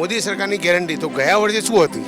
મોદી સરકારની ગેરંટી તો ગયા વર્ષે શું હતી?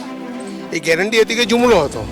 એ ગેરંટી હતી કે જુમલો હતો.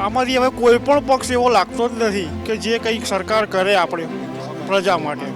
આમાંથી હવે કોઈ પણ પક્ષ એવો લાગતો જ નથી કે જે કંઈક સરકાર કરે આપણે પ્રજા માટે.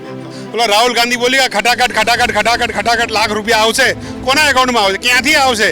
પેલા રાહુલ ગાંધી બોલી કે ખટાખટ ખટાખટ ખટાખટ ખટાખટ લાખ રૂપિયા આવશે. કોના એકાઉન્ટમાં આવશે? ક્યાંથી આવશે?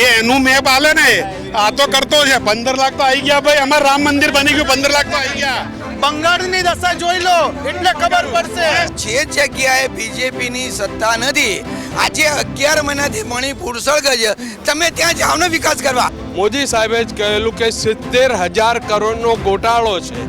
એ એનું મેપ આલે ને. આ તો કરતો છે. પંદર લાખ તો આવી ગયા ભાઈ. અમારે રામ મંદિર બની ગયું પંદર લાખ તો આવી ગયા. બંગાળની દશા જોઈ લો એટલે ખબર પડશે. જે જગ્યાએ બીજેપીની સત્તા નથી આજે અગિયાર મહિનાથી મણિપુર સળગે છે. તમે ત્યાં જાઓ ને વિકાસ કરવા. મોદી સાહેબે જ કહેલું કે સિત્તેર હજાર કરોડનો ગોટાળો છે.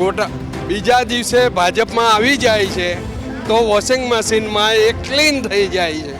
ગોટા બીજા દિવસે ભાજપમાં આવી જાય છે તો વોશિંગ મશીનમાં એ ક્લીન થઈ જાય છે.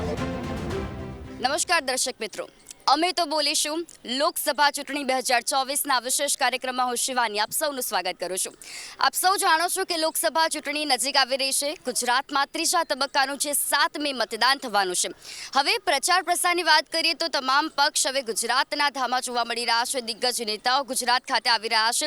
નમસ્કાર દર્શક મિત્રો. અમે તો બોલીશું, લોકસભા ચૂંટણી બે હજાર ચોવીસના વિશેષ કાર્યક્રમમાં હું શિવાની આપ સૌનું સ્વાગત કરું છું. આપ સૌ જાણો છો કે લોકસભા ચૂંટણી નજીક આવી રહી છે. ગુજરાતમાં ત્રીજા તબક્કાનું જે સાત મે મતદાન થવાનું છે. હવે પ્રચાર પ્રસારની વાત કરીએ તો તમામ પક્ષ હવે ગુજરાતના ધામા જોવા મળી રહ્યા છે. દિગ્ગજ નેતાઓ ગુજરાત ખાતે આવી રહ્યા છે.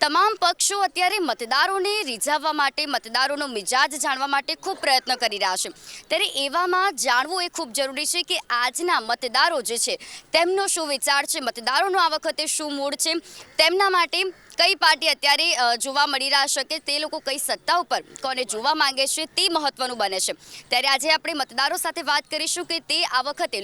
તમામ પક્ષો અત્યારે મતદારોને રીઝાવવા માટે, મતદારોનો મિજાજ જાણવા માટે ખૂબ પ્રયત્ન કરી રહ્યા છે. ત્યારે એવામાં જાણવું એ ખૂબ જરૂરી છે કે આજના મતદારો જે છે તેમનો શું વિચાર છે? મતદારોનો આ વખતે શું મૂડ છે? તેમના માટે કઈ પાર્ટી અત્યારે જોવા મળી રહ્યા શકે? તે લોકો કઈ સત્તા ઉપર કોને જોવા માંગે છે? તે મહત્વનું બને છે. ત્યારે આજે આપણે મતદારો સાથે વાત કરીશું કે તે આ વખતે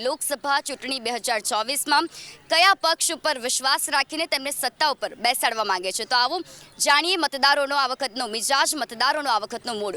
લોકસભા ચૂંટણી બે હજાર ચોવીસમાં કયા પક્ષ ઉપર વિશ્વાસ રાખીને તેમને સત્તા ઉપર બેસાડવા માંગે છે? તો આવો જાણીએ મતદારોનો આ વખતનો મિજાજ, મતદારોનો આ વખતનો મૂડ.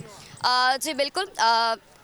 જે, બિલકુલ.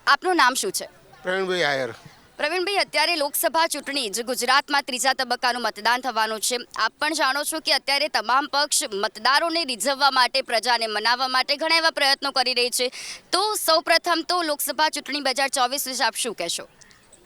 આપનું નામ શું છે? પ્રવીણભાઈ આયર. પ્રવીણભાઈ, અત્યારે લોકસભા ચૂંટણી જે ગુજરાતમાં ત્રીજા તબક્કાનું મતદાન થવાનું છે. આપ પણ જાણો છો કે અત્યારે તમામ પક્ષ મતદારોને રીઝવવા માટે, પ્રજાને મનાવવા માટે ઘણા એવા પ્રયત્નો કરી રહી છે. તો સૌપ્રથમ તો લોકસભા ચૂંટણી બે હજાર ચોવીસ વિશે આપ શું કહેશો?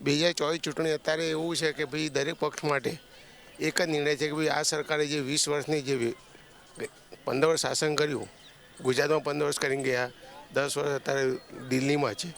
બે ચોવીસ ચૂંટણી અત્યારે એવું છે કે ભાઈ દરેક પક્ષ માટે એક જ નિર્ણય છે કે ભાઈ આ સરકારે જે વીસ વર્ષની જે પંદર વર્ષ શાસન કર્યું, ગુજરાતમાં પંદર વર્ષ કરીને ગયા, દસ વર્ષ અત્યારે દિલ્હીમાં છે.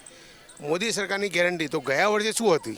મોદી સરકારની ગેરંટી તો ગયા વર્ષે શું હતી?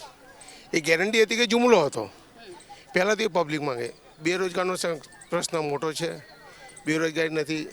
એ ગેરંટી હતી કે જુમલો હતો. પહેલાં તો એ પબ્લિક માંગે બેરોજગારનો પ્રશ્ન મોટો છે. બેરોજગારી નથી.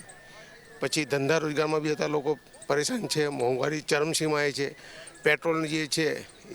પછી ધંધા રોજગારમાં બી હતા લોકો પરેશાન છે. મોંઘવારી ચરમસીમાએ છે. પેટ્રોલ જે છે,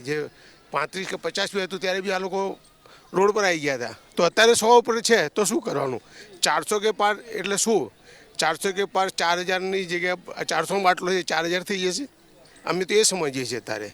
જે પાંત્રીસ કે પચાસ બી હતું ત્યારે બી આ લોકો રોડ પર આવી ગયા હતા. તો અત્યારે સો ઉપર છે. તો શું કરવાનું? ચારસો કે પાર એટલે શું? ચારસો કે પાર ચાર હજારની જગ્યાએ ચારસો બાટલો છે, ચાર હજાર થઈ જશે? અમે તો એ સમજીએ છીએ અત્યારે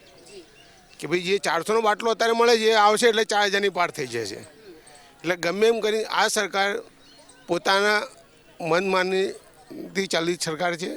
કે ભાઈ જે ચારસોનો બાટલો અત્યારે મળે છે એ આવશે એટલે ચાર હજારની પાર થઈ જશે. એટલે ગમે એમ કરી આ સરકાર પોતાના મનમાનીથી ચાલી સરકાર છે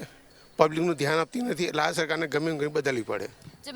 પબ્લિકનું ધ્યાન આપતી નથી એટલે આ સરકારને ગમે એમ કરી બદલવી પડે.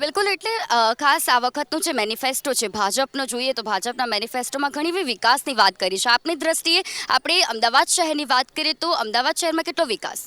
બિલકુલ એટલે ખાસ આ વખતનું જે મેનિફેસ્ટો છે ભાજપનો જોઈએ તો ભાજપના મેનિફેસ્ટોમાં ઘણી બધી વિકાસની વાત કરી છે. આપની દ્રષ્ટિએ આપણે અમદાવાદ શહેરની વાત કરીએ તો અમદાવાદ શહેરમાં કેટલો વિકાસ?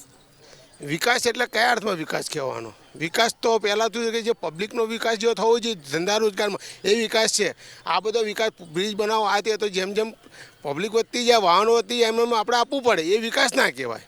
વિકાસ એટલે કયા અર્થમાં વિકાસ કહેવાનો? વિકાસ તો પહેલાં તો કે જે પબ્લિકનો વિકાસ જો થવો જોઈએ, ધંધા રોજગારમાં, એ વિકાસ છે. આ બધો વિકાસ બ્રિજ બનાવો, આ તે તો જેમ જેમ પબ્લિક વધતી જાય, વાહનો વધતી જાય, એમ એમ આપણે આપવું પડે. એ વિકાસ ના કહેવાય.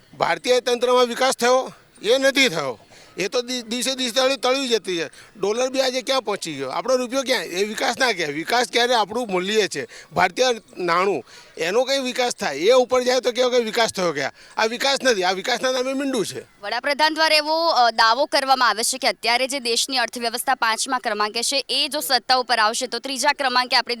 ભારતીય તંત્રમાં વિકાસ થયો, એ નથી થયો. એ તો દિવસે દિવસે તળી જતી છે. ડોલર બી આજે ક્યાં પહોંચી ગયો? આપણો રૂપિયો ક્યાં? એ વિકાસ ના કહેવાય. વિકાસ ક્યારે આપણું મૂલ્ય છે? ભારતીય નાણું એનો કંઈ વિકાસ થાય? એ ઉપર જાય તો કેવો કે વિકાસ થયો ગયા આ વિકાસ નથી. આ વિકાસના નામે મીંડું છે. વડાપ્રધાન દ્વારા એવો દાવો કરવામાં આવે છે કે અત્યારે જે દેશની અર્થવ્યવસ્થા પાંચમા ક્રમાંકે છે એ જો સત્તા ઉપર આવશે તો ત્રીજા ક્રમાંકે આપણી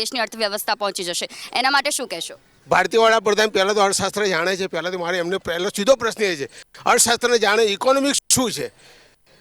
દેશની અર્થવ્યવસ્થા પહોંચી જશે. એના માટે શું કહેશો? ભારતીય વડાપ્રધાન પહેલાં તો અર્થશાસ્ત્ર જાણે છે. પહેલાં તો મારે એમને પહેલો સીધો પ્રશ્ન એ છે. અર્થશાસ્ત્રને જાણે ઇકોનોમિક્સ શું છે?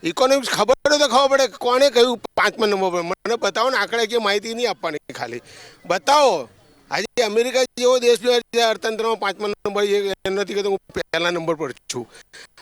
ઇકોનોમિક્સ ખબર તો ખબર પડે કોને કહ્યું પાંચમા નંબર મને બતાવો ને આંકડાકીય માહિતી નહીં આપવાની ખાલી. બતાવો. આજે અમેરિકા જેવો દેશ અર્થતંત્રમાં પાંચમા નંબર નથી કહેતો હું પહેલા નંબર પર છું.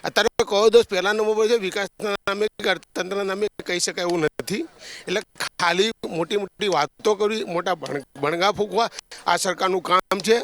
અત્યારે કહો દોસ્ત પહેલા નંબર પર છે, વિકાસના નામે અર્થતંત્રના નામે કહી શકાય એવું નથી. એટલે ખાલી મોટી મોટી વાતો કરવી, મોટા ભણ ભણગા ફૂંકવા આ સરકારનું કામ છે.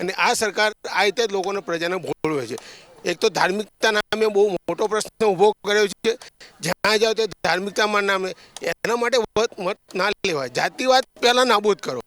અને આ સરકાર આ રીતે લોકોને પ્રજાને ભોળવે છે. એક તો ધાર્મિકતા નામે બહુ મોટો પ્રશ્ન ઊભો કર્યો છે. જ્યાં જાઓ તે ધાર્મિકતામાં નામે. એના માટે મત ના લેવાય. જાતિવાદ પહેલાં નાબૂદ કરો.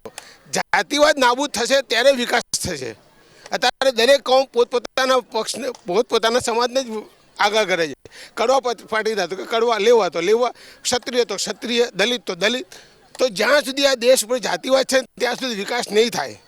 જાતિવાદ નાબૂદ થશે ત્યારે વિકાસ થશે. અત્યારે દરેક કોમ પોતપોતાના પક્ષને, પોતપોતાના સમાજને જ આગળ કરે છે. કડવા પાટીદાર તો કે કડવા લેવા તો લેવા, ક્ષત્રિય તો ક્ષત્રિય, દલિત તો દલિત. તો જ્યાં સુધી આ દેશ પર જાતિવાદ છે ત્યાં સુધી વિકાસ નહીં થાય.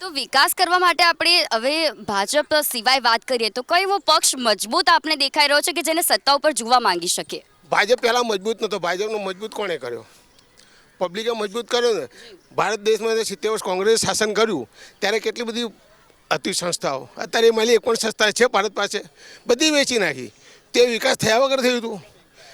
તો વિકાસ કરવા માટે આપણે હવે ભાજપ સિવાય વાત કરીએ તો કયો એવો પક્ષ મજબૂત આપને દેખાઈ રહ્યો છે કે જેને સત્તા ઉપર જોવા માંગી શકે? ભાજપ પહેલાં મજબૂત નહોતો. ભાજપનો મજબૂત કોણે કર્યો? પબ્લિકે મજબૂત કર્યો ને. ભારત દેશમાં સિત્તેર વર્ષ કોંગ્રેસ શાસન કર્યું, ત્યારે કેટલી બધી હતી સંસ્થાઓ, અત્યારે માલી એક પણ સંસ્થા છે ભારત પાસે, બધી વેચી નાખી. તે વિકાસ થયા વગર થયું હતું.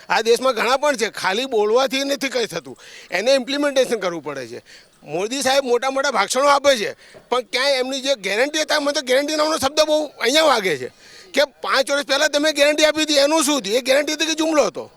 આ દેશમાં ઘણા પણ છે. ખાલી બોલવાથી નથી કંઈ થતું. એને ઇમ્પ્લિમેન્ટેશન કરવું પડે છે. મોદી સાહેબ મોટા મોટા ભાષણો આપે છે. પણ ક્યાંય એમની જે ગેરંટી હતા, મને તો ગેરંટી નામનો શબ્દ બહુ અહીંયા વાગે છે. કે પાંચ વર્ષ પહેલાં તમે ગેરંટી આપી હતી, એનું શું હતું? એ ગેરંટી હતી કે જુમલો હતો.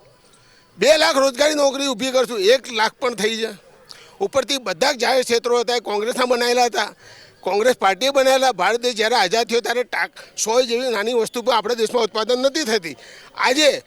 બે લાખ રોજગારી નોકરી ઊભી કરશું, એક લાખ પણ થઈ જાય. ઉપરથી બધા જ જાહેર ક્ષેત્રો હતા કોંગ્રેસના બનાવેલા હતા. કોંગ્રેસ પાર્ટીએ બનાવેલા. ભારત દેશ જ્યારે આઝાદ થયો ત્યારે ટાક સોય જેવી નાની વસ્તુ પર આપણા દેશમાં ઉત્પાદન નથી થતી. આજે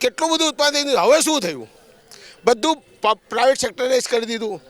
કેટલું બધું ઉત્પાદન હવે શું થયું? બધું પ્રાઇવેટ સેક્ટરાઇઝ કરી દીધું.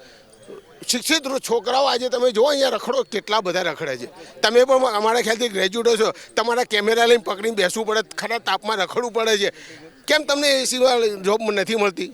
શિક્ષિત છોકરાઓ આજે તમે જો અહીંયા રખડો કેટલા બધા રખડે છે. તમે પણ અમારા ખ્યાલથી ગ્રેજ્યુએટો છો તમારા કેમેરા લઈને પકડીને બેસવું પડે, ખરા તાપમાં રખડવું પડે છે. કેમ તમને એ સિવાય જોબ નથી મળતી?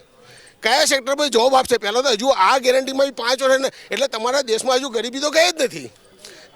કયા સેક્ટર પર જોબ આપશે? પહેલાં તો હજુ આ ગેરંટીમાં પાંચ વર્ષ ને એટલે તમારા દેશમાં હજુ ગરીબી તો ગઈ જ નથી.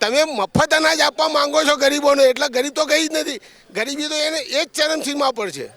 તમે મફત અનાજ આપવા માંગો છો ગરીબોને, એટલે ગરીબ તો ગઈ જ નથી. ગરીબી તો એને એ જ ચરમસીમા પર છે.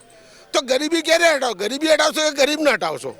તો ગરીબી ક્યારે હટાવો? ગરીબી હટાવશો કે ગરીબને હટાવશો?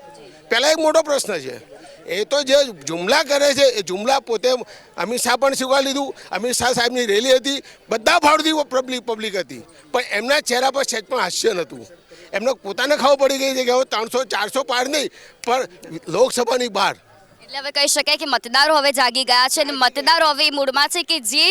પહેલાં એક મોટો પ્રશ્ન છે. એ તો જે જુમલા કરે છે એ જુમલા પોતે અમિત શાહ પણ સ્વીકાર લીધું. અમિત શાહ સાહેબની રેલી હતી બધા ફાળથી પબ્લિક પબ્લિક હતી. પણ એમના ચહેરા પર પણ હાસ્ય નહોતું. એમને પોતાને ખબર પડી ગઈ છે કે હવે ત્રણસો ચારસો પાર નહીં પણ લોકસભાની બહાર. એટલે હવે કહી શકાય કે મતદારો હવે જાગી ગયા છે અને મતદારો હવે એ મૂડમાં છે કે જે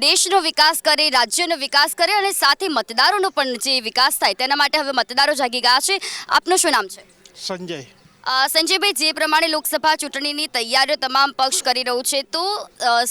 દેશનો વિકાસ કરે રાજ્યનો વિકાસ કરે અને સાથે મતદારોનો પણ જે વિકાસ થાય તેના માટે હવે મતદારો જાગી ગયા છે. આપનું શું નામ છે? સંજય. સંજયભાઈ જે પ્રમાણે લોકસભા ચૂંટણીની તૈયારીઓ તમામ પક્ષ કરી રહ્યું છે તો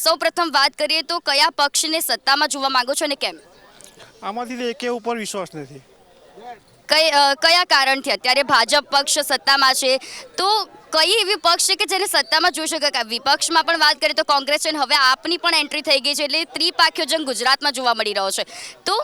સૌપ્રથમ વાત કરીએ તો કયા પક્ષને સત્તામાં જોવા માંગો છો અને કેમ? આમાંથી એકે ઉપર વિશ્વાસ નથી. કયા કારણથી? અત્યારે ભાજપ પક્ષ સત્તામાં છે તો કઈ એવી પક્ષ છે કે જેને સત્તામાં જોઈ શકે વિપક્ષમાં પણ વાત કરીએ તો કોંગ્રેસ છે અને હવે આપની પણ એન્ટ્રી થઈ ગઈ છે એટલે ત્રિપાખ્યો જંગ ગુજરાતમાં જોવા મળી રહ્યો છે. તો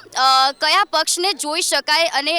કયા પક્ષને જોઈ શકાય અને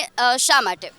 શા માટે?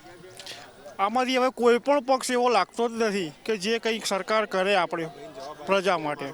આમાંથી હવે કોઈ પણ પક્ષ એવો લાગતો જ નથી કે જે કંઈક સરકાર કરે આપણે પ્રજા માટે.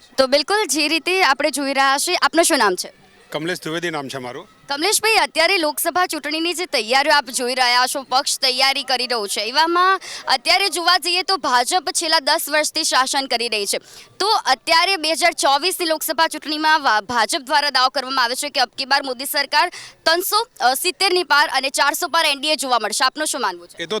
તો બિલકુલ જે રીતે આપણે જોઈ રહ્યા છીએ આપનું શું નામ છે? કમલેશ દ્વિવેદી નામ છે મારું. કમલેશભાઈ, અત્યારે લોકસભા ચૂંટણીની જે તૈયારીઓ આપ જોઈ રહ્યા છો, પક્ષ તૈયારી કરી રહ્યું છે. એવામાં અત્યારે જોવા જઈએ તો ભાજપ છેલ્લા દસ વર્ષથી શાસન કરી રહી છે. તો અત્યારે બે હજાર ચોવીસની લોકસભા ચૂંટણીમાં ભાજપ દ્વારા દાવો કરવામાં આવે છે કે અબકી બાર મોદી સરકાર ત્રણસો સિત્તેરની પાર અને ચારસો પાર એનડીએ જોવા મળશે. આપનું શું માનવું છે? એ તો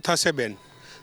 થશે બેન.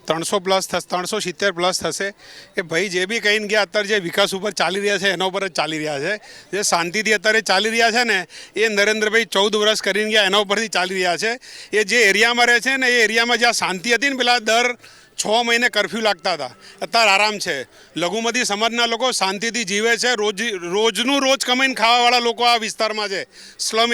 ત્રણસો પ્લસ થશે, ત્રણસો સિત્તેર પ્લસ થશે. એ ભાઈ જે બી કહીને ગયા, અત્યારે જે વિકાસ ઉપર ચાલી રહ્યા છે, એના ઉપર જ ચાલી રહ્યા છે. જે શાંતિથી અત્યારે ચાલી રહ્યા છે ને, એ નરેન્દ્રભાઈ ચૌદ વર્ષ કરીને ગયા, એના ઉપરથી ચાલી રહ્યા છે. એ જે એરિયામાં રહે છે ને, એ એરિયામાં જ્યાં શાંતિ હતી ને, પેલા દર છ મહિને કરફ્યુ લાગતા હતા. અત્યારે આરામ છે. લઘુમતી સમાજના લોકો શાંતિથી જીવે છે. રોજ, રોજનું રોજ કમાઈને ખાવાવાળા લોકો આ વિસ્તારમાં છે, સ્લમ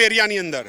એરિયાની અંદર.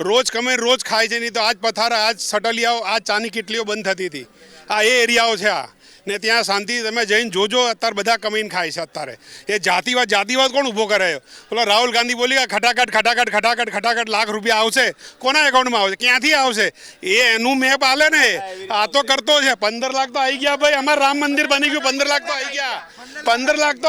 રોજ કમાઈને રોજ ખાય છે, નહીં તો આજ પથારા, આજ સટલિયાઓ, આજ ચાની કેટલીઓ બંધ થતી હતી. આ એ એરિયાઓ છે આ. ને ત્યાં શાંતિ, તમે જઈને જોજો, અત્યારે બધા કમીને ખાય છે અત્યારે. એ જાતિવાદ જાતિવાદ કોણ ઊભો કરે? પેલો રાહુલ ગાંધી બોલી કે ખટાખટ ખટાખટ ખટાખટ ખટાખટ લાખ રૂપિયા આવશે. કોના એકાઉન્ટમાં આવશે? ક્યાંથી આવશે? એ એનું મેપ આલે ને. આ તો કરતો છે. પંદર લાખ તો આવી ગયા ભાઈ. અમારે રામ મંદિર બની ગયું. પંદર લાખ તો આવી ગયા. પંદર લાખ તો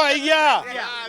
આવી ગયા.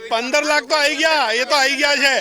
પંદર લાખ તો આવી ગયા એ તો આવી ગયા છે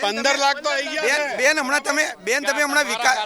પંદર લાખ તો આવી ગયા બેન બેન હમણાં તમે બેન તમે હમણાં વિકાસ.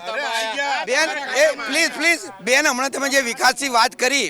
બેન એ પ્લીઝ પ્લીઝ બેન હમણાં તમે જે વિકાસની વાત કરી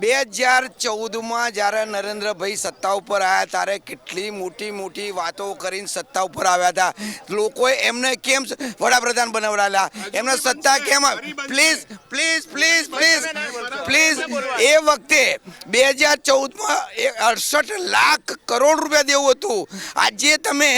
બે હજાર ચૌદમાં જ્યારે નરેન્દ્રભાઈ સત્તા ઉપર આવ્યા ત્યારે કેટલી મોટી મોટી વાતો કરીને સત્તા ઉપર આવ્યા હતા. લોકોએ એમને કેમ વડાપ્રધાન બનાવડાયેલા એમને સત્તા કેમ please please please please please એ વખતે બે હજાર ચૌદમાં અડસઠ લાખ કરોડ રૂપિયા દેવું હતું. આજે તમે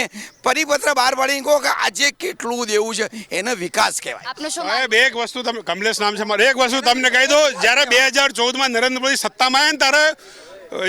પરિપત્ર બહાર પાડીને કહો કે આજે કેટલું દેવું છે? એને વિકાસ કહેવાય. એક વસ્તુ તમે, કમલેશ નામ છે એક વસ્તુ તમને કહી દો જ્યારે બે હજાર ચૌદમાં નરેન્દ્ર મોદી સત્તામાં ત્યારે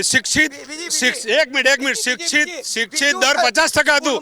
શિક્ષિત એક મિનિટ એક મિનિટ. શિક્ષિત શિક્ષિત દર પચાસ ટકા હતું.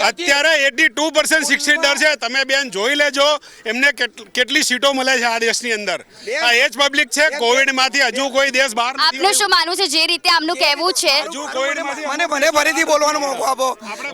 અત્યારે એટી ટુ પર્સન્ટ શિક્ષિત દર છે. તમે બેન જોઈ લેજો એમને કેટલ- કેટલી સીટો મળે છે આ દેશની અંદર. આ એ જ પબ્લિક છે. કોવિડમાંથી હજુ કોઈ દેશ બહાર નથી આપનું શું માનવું છે? જે રીતે આમનું કહેવું છે. હજુ કોવિડ મને મને ફરીથી બોલવાનો મોકો આપો.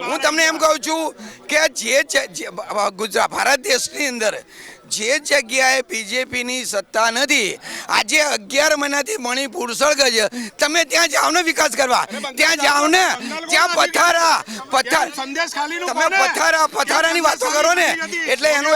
હું તમને એમ કહું છું કે જે જ- જે ગુજરાત ભારત દેશની અંદર જે જગ્યાએ બીજેપીની સત્તા નથી આજે અગિયાર મહિનાથી મણિપુર સળગે છે તમે ત્યાં જાઓ ને વિકાસ કરવા. ત્યાં જાઓ ને ત્યાં પથારા પથાર તમે પથારા પથારાની વાતો કરો ને. એટલે એનો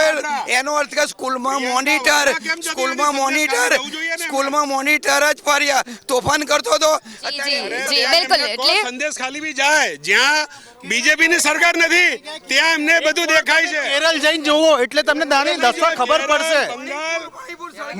એનો અર્થ કે સ્કૂલમાં મોનિટર સ્કૂલમાં? મોનિટર સ્કૂલમાં મોનિટર જ ફર્યા. તોફાન કરતો હતો બિલકુલ. એટલે સંદેશ ખાલી બી જાય? જ્યાં બીજેપી ની સરકાર નથી. ત્યાં એમને બધું દેખાય છે. કેરળ જઈને જોવો એટલે તમને નાની દશા ખબર પડશે. બંગાળ,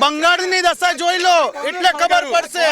બંગાળની દશા જોઈ લો એટલે ખબર પડશે.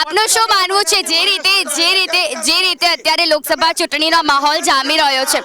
આપનું શું માનવું છે? જે રીતે જે રીતે જે રીતે અત્યારે લોકસભા ચૂંટણીનો માહોલ જામી રહ્યો છે?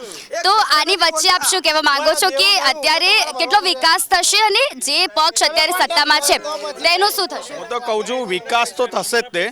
તો આની વચ્ચે આપ શું કહેવા માંગો છો કે અત્યારે કેટલો વિકાસ થશે અને જે પક્ષ અત્યારે સત્તામાં છે તેનું શું થશે? હું તો કહું છું વિકાસ તો થશે જ તે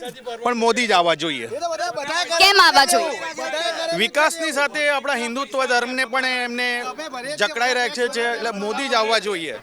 પણ મોદી જ આવવા જોઈએ. કેમ આવવા જોઈએ? વિકાસની સાથે આપણા હિન્દુત્વ ધર્મને પણ એમને જકડાઈ રહે છે એટલે મોદી જ આવવા જોઈએ.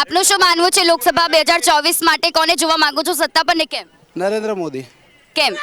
આપનું શું માનવું છે લોકસભા બે હજાર ચોવીસ માટે? કોને જોવા માંગો છો? સત્તા પર ને કેમ? નરેન્દ્ર મોદી. કેમ?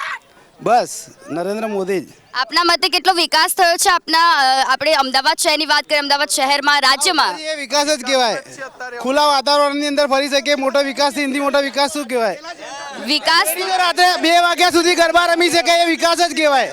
બસ નરેન્દ્ર મોદી જ. આપના મતે કેટલો વિકાસ થયો છે? આપના આપણે અમદાવાદ શહેરની વાત કરીએ અમદાવાદ શહેરમાં રાજ્યમાં? એ વિકાસ જ કહેવાય. ખુલ્લા વાતાવરણની અંદર ફરી શકે મોટો વિકાસ હિન્દી મોટો વિકાસ શું કહેવાય? વિકાસ? રાત્રે બે વાગ્યા સુધી ગરબા રમી શકે એ વિકાસ જ કહેવાય.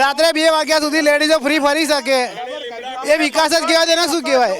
રાત્રે બે વાગ્યા સુધી લેડીઝો ફ્રી ફરી શકે. એ વિકાસ જ કહેવાય તેને શું કહેવાય?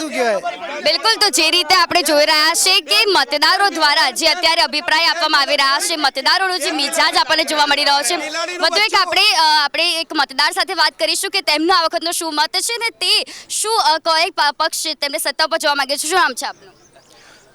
શું કહેવાય? બિલકુલ તો જે રીતે આપણે જોઈ રહ્યા છે કે મતદારો દ્વારા જે અત્યારે અભિપ્રાય આપવામાં આવી રહ્યા છે મતદારોનો જે મિજાજ આપણને જોવા મળી રહ્યો છે. વધુ એક આપણે આપણે એક મતદાર સાથે વાત કરીશું કે તેમનો આ વખતનો શું મત છે ને તે શું કયો પક્ષ છે તેમને સત્તા પર જોવા માંગે છે. શું નામ છે આપનું?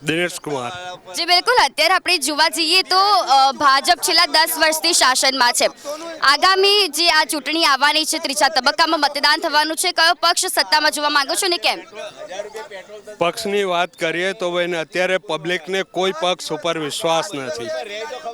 દિનેશ કુમાર. જી બિલકુલ. અત્યારે આપણે જોવા જઈએ તો ભાજપ છેલ્લા દસ વર્ષથી શાસનમાં છે. આગામી જે આ ચૂંટણી આવવાની છે ત્રીજા તબક્કામાં મતદાન થવાનું છે કયો પક્ષ સત્તામાં જોવા માંગો છો ને કેમ? પક્ષની વાત કરીએ તો બેન અત્યારે પબ્લિકને કોઈ પક્ષ ઉપર વિશ્વાસ નથી.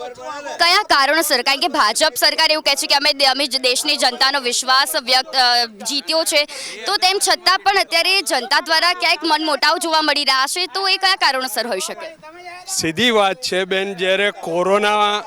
કયા કારણોસર? કારણ કે ભાજપ સરકાર એવું કહે છે કે અમે અમે દેશની જનતાનો વિશ્વાસ વ્યક્ત જીત્યો છે. તો તેમ છતાં પણ અત્યારે જનતા દ્વારા ક્યાંક મનમોટાવ જોવા મળી રહ્યા છે, તો એ કયા કારણોસર હોઈ શકે? સીધી વાત છે બેન, જ્યારે કોરોના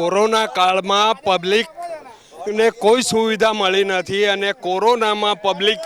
કોરોના કાળમાં પબ્લિકને કોઈ સુવિધા મળી નથી અને કોરોનામાં પબ્લિક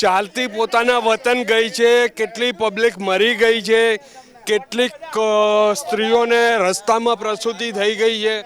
ચાલતી પોતાના વતન ગઈ છે, કેટલી પબ્લિક મરી ગઈ છે કેટલીક સ્ત્રીઓને રસ્તામાં પ્રસૂતિ થઈ ગઈ છે.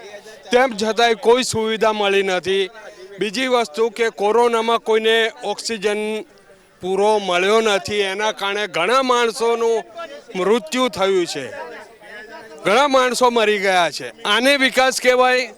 તેમ છતાંય કોઈ સુવિધા મળી નથી. બીજી વસ્તુ કે કોરોનામાં કોઈને ઓક્સિજન પૂરો મળ્યો નથી. એના કારણે ઘણા માણસોનું મૃત્યુ થયું છે. ઘણા માણસો મરી ગયા છે. આને વિકાસ કહેવાય?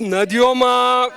નદીઓમાં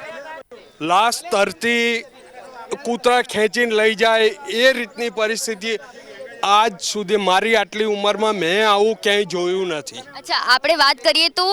લાશ તરતી કૂતરા ખેંચીને લઈ જાય એ રીતની પરિસ્થિતિ આજ સુધી મારી આટલી ઉંમરમાં મેં આવું ક્યાંય જોયું નથી. અચ્છા આપણે વાત કરીએ તો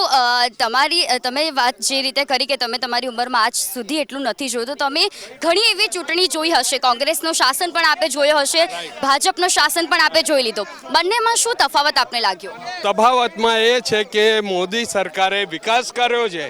તમારી તમે વાત જે રીતે કરી કે તમે તમારી ઉંમરમાં આજ સુધી એટલું નથી જોયું તો તમે ઘણી એવી ચૂંટણી જોઈ હશે. કોંગ્રેસનું શાસન પણ આપે જોયો હશે ભાજપનું શાસન પણ આપે જોઈ લીધો. બંનેમાં શું તફાવત આપને લાગ્યો? તફાવતમાં એ છે કે મોદી સરકારે વિકાસ કર્યો છે.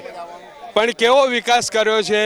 પણ કેવો વિકાસ કર્યો છે?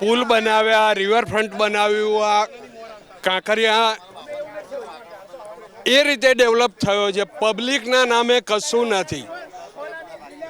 પુલ બનાવ્યા રિવરફ્રન્ટ બનાવ્યું આ કાંકરિયા એ રીતે ડેવલપ થયો છે. પબ્લિકના નામે કશું નથી.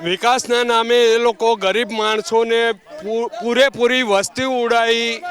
વિકાસના નામે એ લોકો ગરીબ માણસોને પૂરેપૂરી વસ્તી ઉડાવી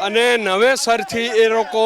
અને નવેસરથી એ લોકો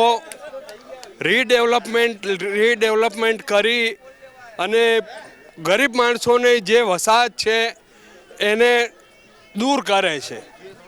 રીડેવલપમેન્ટ રીડેવલપમેન્ટ કરી અને ગરીબ માણસોને જે વસાહત છે એને દૂર કરે છે.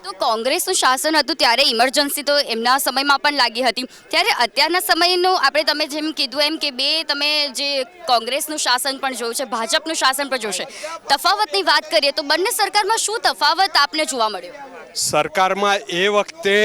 તો કોંગ્રેસનું શાસન હતું ત્યારે ઇમરજન્સી તો એમના સમયમાં પણ લાગી હતી. ત્યારે અત્યારના સમયનું આપણે તમે જેમ કીધું એમ કે બે તમે જે કોંગ્રેસનું શાસન પણ જોયું છે, ભાજપનું શાસન પણ જોશે તફાવતની વાત કરીએ તો બંને સરકારમાં શું તફાવત આપને જોવા મળ્યો? સરકારમાં એ વખતે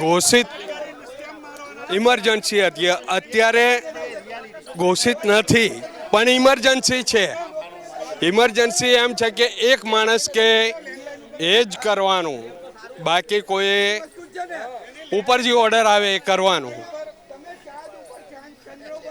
ઘોષિત ઇમરજન્સી હતી. અત્યારે ઘોષિત નથી, પણ ઇમરજન્સી છે. ઇમરજન્સી એમ છે કે એક માણસ કે એ જ કરવાનું. બાકી કોઈ ઉપર જે ઓર્ડર આવે એ કરવાનું.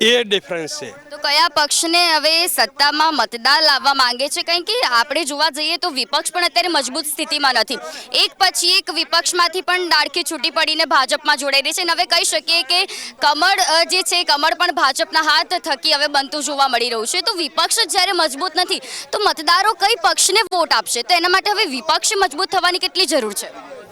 એ ડિફરન્સ છે. તો કયા પક્ષને હવે સત્તામાં મતદાર લાવવા માંગે છે? કારણ કે આપણે જોવા જઈએ તો વિપક્ષ પણ અત્યારે મજબૂત સ્થિતિમાં નથી. એક પછી એક વિપક્ષમાંથી પણ ડાળખી છૂટી પડીને ભાજપમાં જોડાઈ રહી છે. અને હવે કહી શકીએ કે કમળ જે છે, કમળ પણ ભાજપના હાથ થકી હવે બનતું જોવા મળી રહ્યું છે. તો વિપક્ષ જ્યારે મજબૂત નથી, તો મતદારો કઈ પક્ષને વોટ આપશે? તો એના માટે હવે વિપક્ષ મજબૂત થવાની કેટલી જરૂર છે?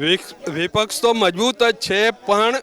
વિપક્ષ તો મજબૂત જ છે, પણ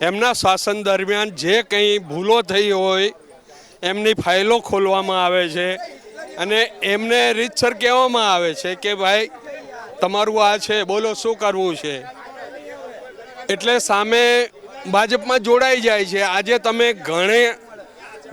એમના શાસન દરમિયાન જે કંઈ ભૂલો થઈ હોય, એમની ફાઇલો ખોલવામાં આવે છે. અને એમને રીતસર કહેવામાં આવે છે કે, ભાઈ, તમારું આ છે, બોલો શું કરવું છે? એટલે સામે ભાજપમાં જોડાઈ જાય છે. આજે તમે ઘણે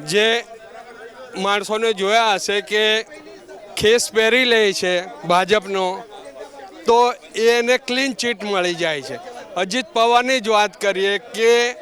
જે માણસોને જોયા હશે કે ખેસ પહેરી લે છે ભાજપનો તો એને ક્લીન ચીટ મળી જાય છે. અજીત પવારની જ વાત કરીએ કે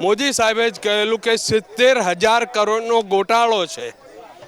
મોદી સાહેબે જ કહેલું કે સિત્તેર હજાર કરોડનો ગોટાળો છે.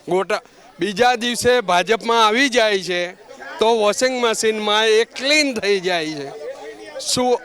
ગોટા, બીજા દિવસે ભાજપમાં આવી જાય છે, તો વોશિંગ મશીનમાં એ ક્લીન થઈ જાય છે. શું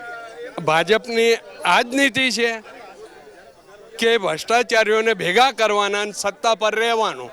ભાજપની આ જ નીતિ છે? કે ભ્રષ્ટાચારીઓને ભેગા કરવાના સત્તા પર રહેવાનું?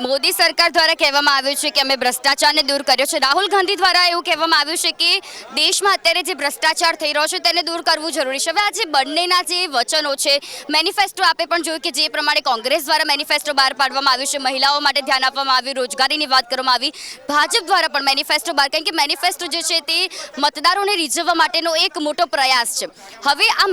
મોદી સરકાર દ્વારા કહેવામાં આવ્યું છે કે અમે ભ્રષ્ટાચારને દૂર કર્યો છે. રાહુલ ગાંધી દ્વારા એવું કહેવામાં આવ્યું છે કે દેશમાં અત્યારે જે ભ્રષ્ટાચાર થઈ રહ્યો છે તેને દૂર કરવું જરૂરી છે. હવે આજે બંનેના જે વચનો છે, મેનિફેસ્ટો આપે પણ જોયું કે જે પ્રમાણે કોંગ્રેસ દ્વારા મેનિફેસ્ટો બહાર પાડવામાં આવ્યું છે, મહિલાઓ માટે ધ્યાન આપવામાં આવ્યું, રોજગારીની વાત કરવામાં આવી, ભાજપ દ્વારા પણ મેનિફેસ્ટો બહાર કારણ કે મેનિફેસ્ટો જે છે તે મતદારોને રીઝવવા માટેનો એક મોટો પ્રયાસ છે. હવે આ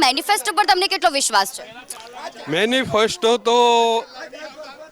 મેનિફેસ્ટો પર તમને કેટલો વિશ્વાસ છે? મેનિફેસ્ટો તો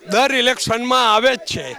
દર ઇલેક્શનમાં આવે જ છે.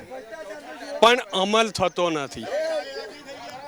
પણ અમલ થતો નથી.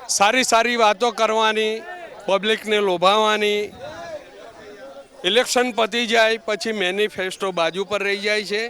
સારી સારી વાતો કરવાની, પબ્લિકને લોભાવવાની ઇલેક્શન પતી જાય પછી મેનિફેસ્ટો બાજુ પર રહી જાય છે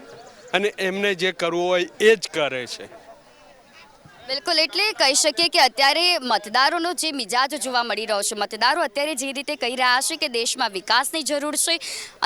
અને એમને જે કરવું હોય એ જ કરે છે. બિલકુલ, એટલે કહી શકીએ કે અત્યારે મતદારોનો જે મિજાજ જોવા મળી રહ્યો છે, મતદારો અત્યારે જે રીતે કહી રહ્યા છે કે દેશમાં વિકાસની જરૂર છે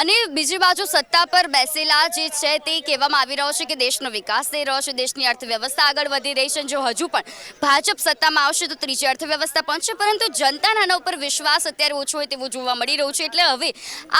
અને બીજી બાજુ સત્તા પર બેસેલા જે છે તે કહેવામાં આવી રહ્યો છે કે દેશનો વિકાસ થઈ રહ્યો છે, દેશની અર્થવ્યવસ્થા આગળ વધી રહી છે જો હજુ પણ ભાજપ સત્તામાં આવશે તો ત્રીજી અર્થવ્યવસ્થા પહોંચશે પરંતુ જનતાના આના ઉપર વિશ્વાસ અત્યારે ઓછો હોય તેવું જોવા મળી રહ્યું છે. એટલે હવે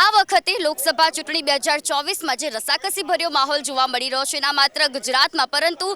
આ વખતે લોકસભા ચૂંટણી બે હજાર ચોવીસમાં જે રસાકસી ભર્યો માહોલ જોવા મળી રહ્યો છે, ના માત્ર ગુજરાતમાં, પરંતુ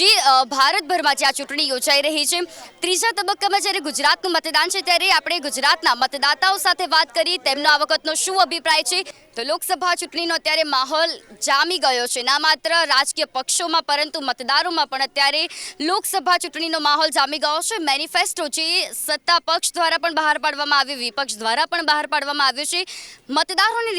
જે ભારતભરમાં જે આ ચૂંટણી યોજાઈ રહી છે. ત્રીજા તબક્કામાં જ્યારે ગુજરાતનું મતદાન છે, ત્યારે આપણે ગુજરાતના મતદાતાઓ સાથે વાત કરી. તેમનો આ વખતનો શું અભિપ્રાય છે? તો લોકસભા ચૂંટણીનો અત્યારે માહોલ જામી ગયો છે. ના માત્ર રાજકીય પક્ષોમાં, પરંતુ મતદારોમાં પણ અત્યારે લોકસભા ચૂંટણીનો માહોલ જામી ગયો છે. મેનિફેસ્ટો જે સત્તા પક્ષ દ્વારા પણ બહાર પાડવામાં આવ્યું, વિપક્ષ દ્વારા પણ બહાર પાડવામાં આવ્યું છે. મતદારોને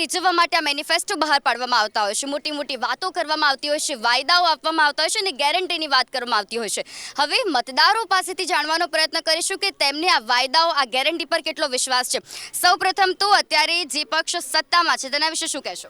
રીઝવવા માટે આ મેનિફેસ્ટો બહાર પાડવામાં આવતા હોય છે. મોટી મોટી વાતો કરવામાં આવતી હોય છે. વાયદાઓ આપવામાં આવતા હોય છે અને ગેરંટીની વાત કરવામાં આવતી હોય છે. હવે મતદારો પાસેથી જાણવાનો પ્રયત્ન કરીશું કે તેમને આ વાયદાઓ, આ ગેરંટી પર કેટલો વિશ્વાસ છે. સૌપ્રથમ તો અત્યારે જે પક્ષ સત્તામાં છે, તેના વિશે શું કહેશો?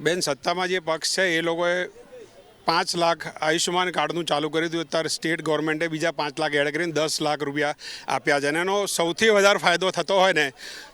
બેન, સત્તામાં જે પક્ષ છે, એ લોકોએ પાંચ લાખ આયુષ્યમાન કાર્ડનું ચાલુ કર્યું હતું. અત્યારે સ્ટેટ ગવર્મેન્ટે બીજા પાંચ લાખ એડ કરીને દસ લાખ રૂપિયા આપ્યા છે. અને એનો સૌથી વધારે ફાયદો થતો હોય ને,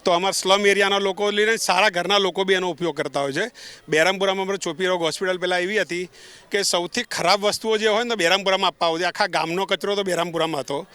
તો અમારા સ્લમ એરિયાના લોકો લઈને સારા ઘરના લોકો બી એનો ઉપયોગ કરતા હોય છે. બેરામપુરામાં અમારે ચોપી રોગ હોસ્પિટલ પહેલાં એવી હતી કે સૌથી ખરાબ વસ્તુઓ જે હોય ને બેરામપુરામાં આપવા આવતી. આખા ગામનો કચરો તો બેરામપુરામાં હતો.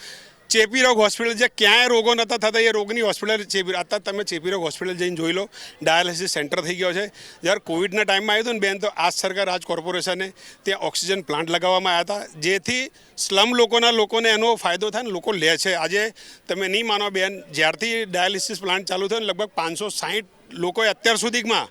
ચેપી રોગ હોસ્પિટલ જે ક્યાંય રોગો નહોતા થતા, એ રોગની હોસ્પિટલ ચેપી અત્યારે તમે ચેપી રોગ હોસ્પિટલ જઈને જોઈ લો. ડાયાલિસિસ સેન્ટર થઈ ગયો છે. જ્યારે કોવિડના ટાઈમમાં આવ્યું હતું ને બેન, તો આ સરકાર, આજ કોર્પોરેશને ત્યાં ઓક્સિજન પ્લાન્ટ લગાવવામાં આવ્યા હતા, જેથી સ્લમ લોકોના લોકોને એનો ફાયદો થાય ને લોકો લે છે. આજે તમે નહીં માનો બેન, જ્યારથી ડાયાલિસિસ પ્લાન્ટ ચાલુ થયો ને લગભગ પાંચસો સાહીઠ લોકોએ અત્યાર સુધીમાં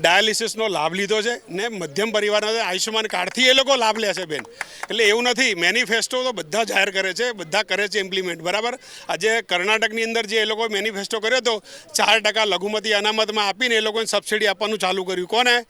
ડાયાલિસિસનો લાભ લીધો છે ને મધ્યમ પરિવારના આયુષ્યમાન કાર્ડથી એ લોકો લાભ લે છે બેન. એટલે એવું નથી, મેનિફેસ્ટો તો બધા જાહેર કરે છે, બધા કરે છે ઇમ્પ્લિમેન્ટ બરાબર? આજે કર્ણાટકની અંદર જે એ લોકો મેનિફેસ્ટો કર્યો હતો ચાર ટકા લઘુમતી અનામતમાં આપીને એ લોકોને સબસિડી આપવાનું ચાલુ કર્યું. કોને?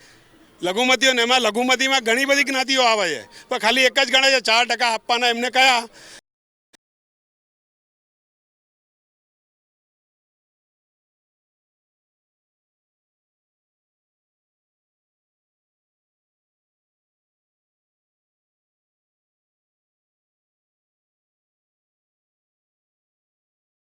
લઘુમતીઓને. એમાં લઘુમતીમાં ઘણી બધી જ્ઞાતિઓ આવે છે. પણ ખાલી એક જ ગણે છે, ચાર ટકા આપવાના એમને કયા?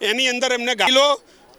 એની અંદર એમને ગાલો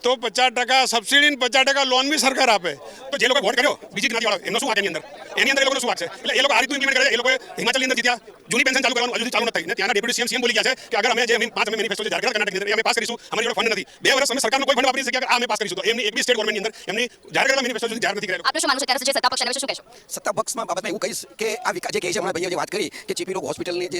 તો પચાસ ટકા સબસિડી પચાસ ટકા લોન બી સરકાર આપે. તો જે લોકો વોટ કર્યો બીજી જ્ઞાતિ વાળા એમનો શું વાત એની અંદર? એની અંદર એ લોકોનો શું વાત છે? એટલે એ લોકો આ રીતનું ઇમ્પ્લિમેન્ટ કરે. એ લોકોએ હિમાચલની અંદર જીત્યા જૂની પેન્શન ચાલુ કરવાનું હજુ સુધી ચાલુ નથી. ને ત્યાંના ડેપ્યુટી સીએમ સીએમ બોલી ગયા છે કે અગર અમે જે પાંચ અમે મેનિફેસ્ટો છે ઝારખંડ કર્ણાટકની અંદર અમે પાસ કરીશું અમારી જોડે ફંડ નથી. બે વર્ષ અમે સરકારનો કોઈ ફંડ વાપરી શકીએ કે અમે પાસ કરીશું. તો એમની એક બી સ્ટેટ ગવર્મેન્ટની અંદર એમની ઝારખંડના મેનિફેસ્ટો સુધી જાહેર નથી કરેલો. આપણે શું માનો છો? ત્યારે જે સત્તા પક્ષ વિશે શું કહેશો? સત્તા પક્ષમાં બાબતમાં એવું કહીશ કે આ વિકાસ જે કહે છે હમણાં ભાઈએ જે વાત કરી કે ચીપી રોગ હોસ્પિટલની જે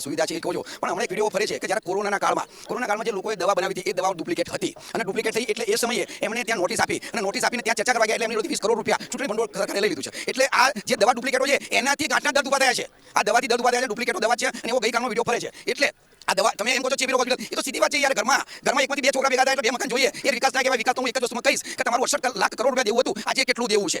સુવિધા છે એ કહો છો. પણ હમણાં એક વીડિયો ફરે છે કે જ્યારે કોરોનાના કાળમાં કોરોના કાળમાં જે લોકોએ દવા બનાવી હતી એ દવા ડુપ્લિકેટ હતી. અને ડુપ્લિકેટ થઈ એટલે એ સમયે એમણે ત્યાં નોટિસ આપી. અને નોટિસ આપીને ત્યાં ચર્ચા કરવા ગયા એટલે એમની વીસ કરોડ રૂપિયા ચૂંટણી ભંડોળ સરકારે લઈ લીધું છે. એટલે આ જે દવા ડુપ્લિકેટો છે, એનાથી ગાંઠના દર્દ ઊભા થયા છે. આ દવાથી દર્દ ઊભા થયા છે, ડુપ્લિકેટો દવા છે, અને એવો ગઈકાલનો વીડિયો ફરે છે. એટલે આ દવા, તમે એમ કહો છો ચીપી રોગ એ તો સીધી વાત છે યાર, ઘરમાં ઘરમાં એકમાંથી બે છોકરા ભેગા થાય એટલે બે મકાન જોઈએ. એ વિકાસ ના કહેવાય, વિકાસ હું એક જ વસ્તુમાં કહીશ કે તમારું અડસઠ લાખ કરોડ રૂપિયા દેવું હતું. આજે કેટલું દેવું છે?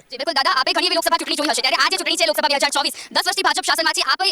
બિલકુલ, દાદા, આપે ઘણી લોકસભા ચૂંટણી જોઈ હશે. ત્યારે આ ચૂંટણી છે લોકસભા બે હજાર ચોવીસ, દસ વર્ષથી ભાજપ શાસનમાં છે આપે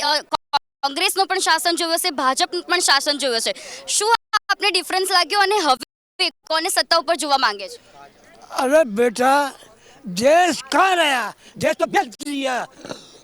કોંગ્રેસનું પણ શાસન જોયું હશે, ભાજપનું પણ શાસન જોયું હશે. શું આપને ડિફરન્સ લાગ્યો અને હવે કોને સત્તા ઉપર જોવા માંગે છે अरे बेटा देश खा रहा देश तो बेच दिया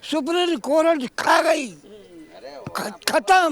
सुप्रीम कोर्ट खा गई ख- खत्म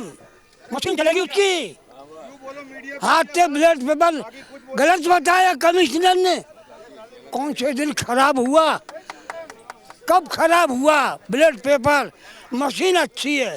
मशीन चलेगी उसकी हाथ से ब्लेड पेपर गलत बताया कमिश्नर ने कौन से दिन खराब हुआ कब खराब हुआ ब्लेड पेपर मशीन अच्छी है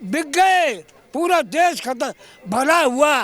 बिक गए पूरा देश खत्म भरा हुआ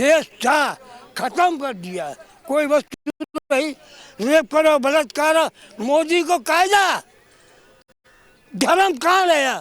देश था खत्म कर दिया कोई वस्तु नहीं रेप करो बलात्कार मोदी को कायदा धर्म कहाँ गया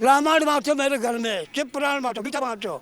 रामायण बांटो मेरे घर में शिव पुराण बांटो गीता बांटो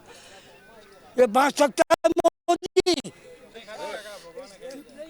ये बांट सकता है मोदी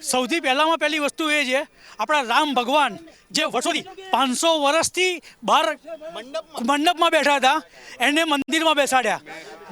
સૌથી પહેલામાં પહેલી વસ્તુ એ છે, આપણા રામ ભગવાન જે વર્ષોથી પાંચસો વર્ષથી બહાર મંડપમાં બેઠા હતા, એને મંદિરમાં બેસાડ્યા.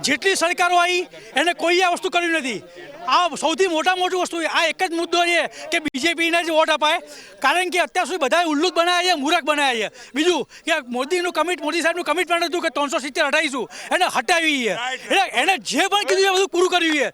જેટલી સરકારો આવી, એને કોઈ આ વસ્તુ કર્યું નથી. આ સૌથી મોટા મોટી વસ્તુ આ એક જ મુદ્દો છે કે બીજેપીને જ વોટ અપાય. કારણ કે અત્યાર સુધી બધા ઉલ્લુત બનાવ્યા છે મૂરખ બનાવ્યા છે. બીજું કે મોદીનું કમિટ મોદી સાહેબનું કમિટમેન્ટ હતું કે ત્રણસો સિત્તેર હટાવીશું. એને હટાવી છે. એટલે એને જે પણ કીધું એ બધું પૂરું કર્યું છે.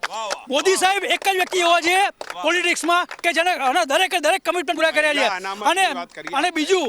મોદી સાહેબ એક જ વ્યક્તિ એવા છે પોલિટિક્સમાં કે જેને દરેક દરેકે કમિટમેન્ટ પૂરા કર્યા છે. અને. અને બીજું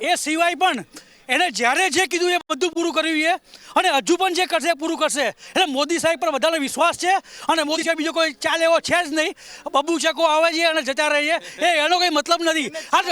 એ સિવાય પણ એને જ્યારે જે કીધું એ બધું પૂરું કર્યું છે અને હજુ પણ જે કરશે પૂરું કરશે. એટલે મોદી સાહેબ પર બધાને વિશ્વાસ છે. અને મોદી સાહેબ બીજો કોઈ ચાલે એવો છે જ નહીં. બબુ ચકો આવે છે અને જતા રહે છે. એ એનો કંઈ મતલબ નથી. આ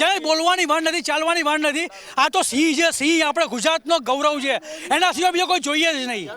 જ્યારે બોલવાની ભાન નથી ચાલવાની ભાન નથી. આ તો સિંહ છે સિંહ આપણે ગુજરાતનો ગૌરવ છે. એના સિવાય બીજો કોઈ જોઈએ જ નહીં.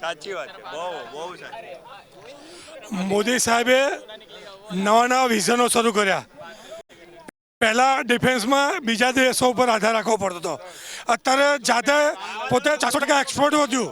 સાચી વાત. મોદી સાહેબે નવા નવા વિઝનો શરૂ કર્યા. પહેલાં ડિફેન્સમાં બીજા દેશો ઉપર આધાર રાખવો પડતો હતો. અત્યારે જાતે પોતે ચારસો ટકા એક્સપોર્ટ વધ્યું.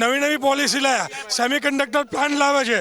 નવી નવી પોલિસી લાયા. સેમી કન્ડક્ટર પ્લાન્ટ લાવે છે.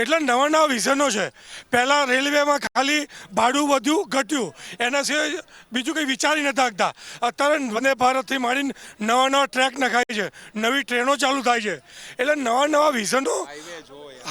એટલે નવા નવા વિઝનો છે. પહેલાં રેલવેમાં ખાલી ભાડું વધ્યું, ઘટ્યું. એના સિવાય બીજું કંઈ વિચારી નથી શકતા. અત્યારે વંદે ભારતથી માંડીને નવા નવા ટ્રેક નખાય છે. નવી ટ્રેનો ચાલુ થાય છે. એટલે નવા નવા વિઝનો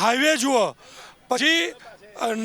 હાઈવે જુઓ. પછી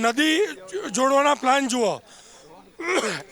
નદી જોડવાના પ્લાન જુઓ.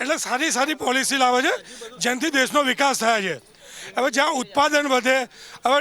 એટલે સારી સારી પોલિસી લાવે છે, જેનાથી દેશનો વિકાસ થાય છે. હવે જ્યાં ઉત્પાદન વધે, હવે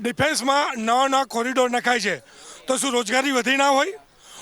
ડિફેન્સમાં નવા નવા કોરિડોર નખાય છે, તો શું રોજગારી વધી ના હોય?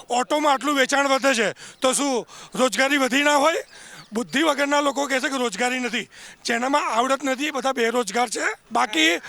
ઓટોમાં આટલું વેચાણ વધે છે, તો શું રોજગારી વધી ના હોય? બુદ્ધિ વગરના લોકો કહે છે કે રોજગારી નથી. જેનામાં આવડત નથી બધા બેરોજગાર છે. બાકી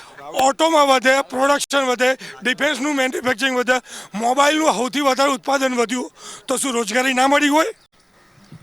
ઓટોમાં વધે પ્રોડક્શન વધે ડિફેન્સનું મેન્યુફેક્ચરિંગ વધે મોબાઈલનું સૌથી વધારે ઉત્પાદન વધ્યું, તો શું રોજગારી ના મળી હોય?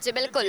જી બિલકુલ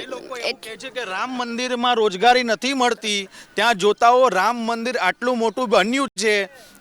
કહે છે કે રામ મંદિરમાં રોજગારી નથી મળતી ત્યાં જોતાઓ રામ મંદિર આટલું મોટું બન્યું છે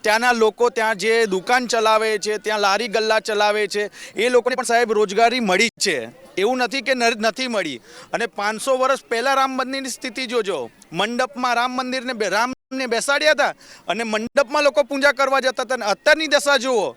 ત્યાંના લોકો ત્યાં જે દુકાન ચલાવે છે ત્યાં લારી ગલ્લા ચલાવે છે એ લોકોને પણ સાહેબ રોજગારી મળી જ છે. એવું નથી કે નથી મળી. અને પાંચસો વર્ષ પહેલાં રામ મંદિરની સ્થિતિ જોજો. મંડપમાં રામ મંદિરને રામને બેસાડ્યા હતા અને મંડપમાં લોકો પૂજા કરવા જતા હતા અને અત્યારની દશા જુઓ.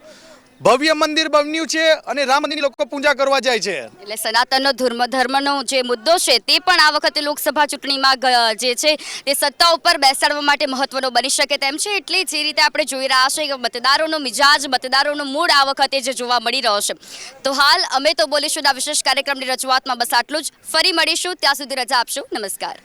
ભવ્ય મંદિર બન્યું છે અને રામ મંદિરની લોકો પૂજા કરવા જાય છે. એટલે સનાતનનો ધર્મ ધર્મનો જે મુદ્દો છે તે પણ આ વખતે લોકસભા ચૂંટણીમાં જે છે તે સત્તા ઉપર બેસાડવા માટે મહત્વનો બની શકે તેમ છે. એટલે જે રીતે આપણે જોઈ રહ્યા છે કે મતદારોનો મિજાજ મતદારોનો મૂડ આ વખતે જે જોવા મળી રહ્યો છે. તો હાલ અમે તો બોલીશું આ વિશેષ કાર્યક્રમની રજૂઆતમાં બસ આટલું જ. ફરી મળીશું ત્યાં સુધી રજા આપશું. નમસ્કાર.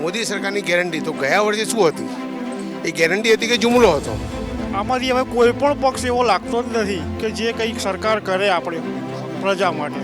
મોદી સરકારની ગેરંટી તો ગયા વર્ષે શું હતી? એ ગેરંટી હતી કે જુમલો હતો. આમાંથી હવે કોઈ પણ પક્ષ એવો લાગતો જ નથી કે જે કંઈક સરકાર કરે આપણે પ્રજા માટે.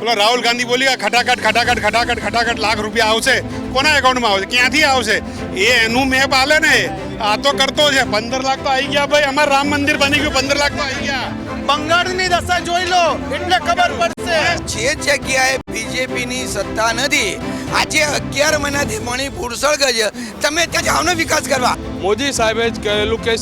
પેલા રાહુલ ગાંધી બોલી ખટાખટ ખટાખટ ખટાખટ ખટાખટ લાખ રૂપિયા આવશે. કોના એકાઉન્ટમાં આવશે? ક્યાંથી આવશે? એ એનું મેપ આલે ને. આ તો કરતો છે. પંદર લાખ તો આવી ગયા ભાઈ. અમારે રામ મંદિર બની ગયું. પંદર લાખ તો આવી ગયા. બંગાળની દશા જોઈ લો એટલે ખબર પડશે. જે જગ્યાએ બીજેપીની સત્તા નથી. આજે અગિયાર મહિનાથી મણિપુર સળગે છે તમે ત્યાં જાઓ ને વિકાસ કરવા. મોદી સાહેબે જ કહેલું કે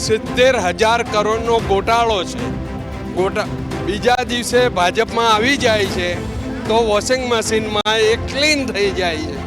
સિત્તેર હજાર કરોડનો ગોટાળો છે. ગોટા બીજા દિવસે ભાજપમાં આવી જાય છે તો વોશિંગ મશીનમાં એ ક્લીન થઈ જાય છે.